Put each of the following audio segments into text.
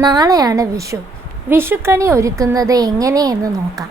നാളെയാണ് വിഷു. വിഷുക്കണി ഒരുക്കുന്നത് എങ്ങനെയെന്ന് നോക്കാം.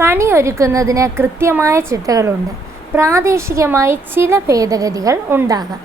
കണി ഒരുക്കുന്നതിന് കൃത്യമായ ചിട്ടകളുണ്ട്. പ്രാദേശികമായി ചില ഭേദഗതികൾ ഉണ്ടാകാം.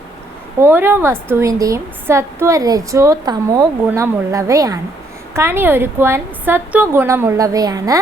ഓരോ വസ്തുവിന്റെയും സത്വ രജോ തമോ ഗുണമുള്ളവയാണ്. കണി ഒരുക്കുവാൻ സത്വഗുണമുള്ളവയാണ്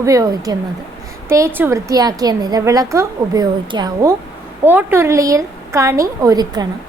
ഉപയോഗിക്കുന്നത്. തേച്ചു വൃത്തിയാക്കിയ നിലവിളക്ക് ഉപയോഗിക്കാവൂ. ഓട്ടുരുളിയിൽ കണി ഒരുക്കണം.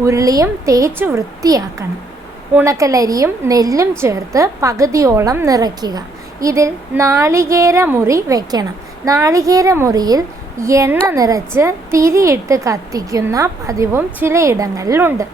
ഉരുളിയും തേച്ചു വൃത്തിയാക്കണം. ഉണക്കലരിയും നെല്ലും ചേർത്ത് പകുതിയോളം നിറയ്ക്കുക. ഇതിൽ നാളികേര മുറി വെക്കണം. നാളികേര മുറിയിൽ എണ്ണ നിറച്ച് തിരിയിട്ട് കത്തിക്കുന്ന പതിവും ചിലയിടങ്ങളിലുണ്ട്.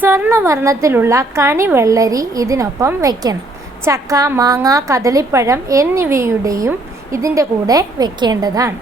സ്വർണവർണത്തിലുള്ള കണിവെള്ളരി ഇതിനൊപ്പം വെക്കണം. ചക്ക മാങ്ങ കദളിപ്പഴം എന്നിവയുടെയും ഇതിന്റെ കൂടെ വെക്കേണ്ടതാണ്.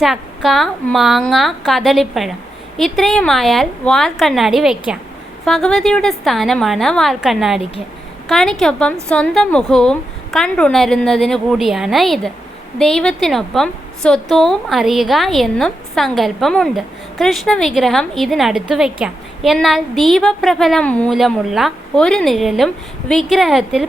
ചക്ക മാങ്ങ കദളിപ്പഴം ഇത്രയുമായാൽ വാൽക്കണ്ണാടി വയ്ക്കാം ഭഗവതിയുടെ സ്ഥാനമാണ് വാൽക്കണ്ണാടിക്ക്. കണിക്കൊപ്പം സ്വന്തം മുഖവും കണ്ടുണരുന്നതിന് കൂടിയാണ് ഇത്. ദൈവത്തിനൊപ്പം സ്വത്വവും അറിയുക എന്നും സങ്കല്പമുണ്ട്. കൃഷ്ണവിഗ്രഹം ഇതിനടുത്ത് വയ്ക്കാം എന്നാൽ ദീപപ്രഫലം മൂലമുള്ള ഒരു നിഴലും വിഗ്രഹത്തിൽ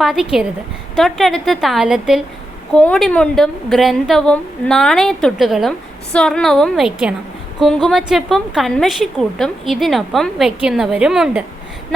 പതിക്കരുത്. തൊട്ടടുത്ത താലത്തിൽ കോടിമുണ്ടും ഗ്രന്ഥവും നാണയത്തുട്ടുകളും സ്വർണവും വയ്ക്കണം കുങ്കുമച്ചെപ്പും കൺമഷിക്കൂട്ടും ഇതിനൊപ്പം വയ്ക്കുന്നവരുമുണ്ട്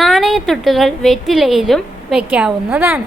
നാണയത്തുട്ടുകൾ വെറ്റിലയിലും വയ്ക്കാവുന്നതാണ്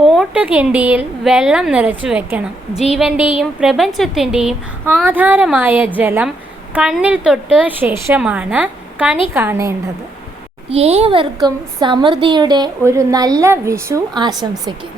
ഓട്ടുകിണ്ടിയിൽ വെള്ളം നിറച്ചു വെക്കണം. ജീവന്റെയും പ്രപഞ്ചത്തിന്റെയും ആധാരമായ ജലം കണ്ണിൽ തൊട്ട് ശേഷമാണ് കണി കാണേണ്ടത്. ഏവർക്കും സമൃദ്ധിയുടെ ഒരു നല്ല വിഷു ആശംസിക്കുന്നു.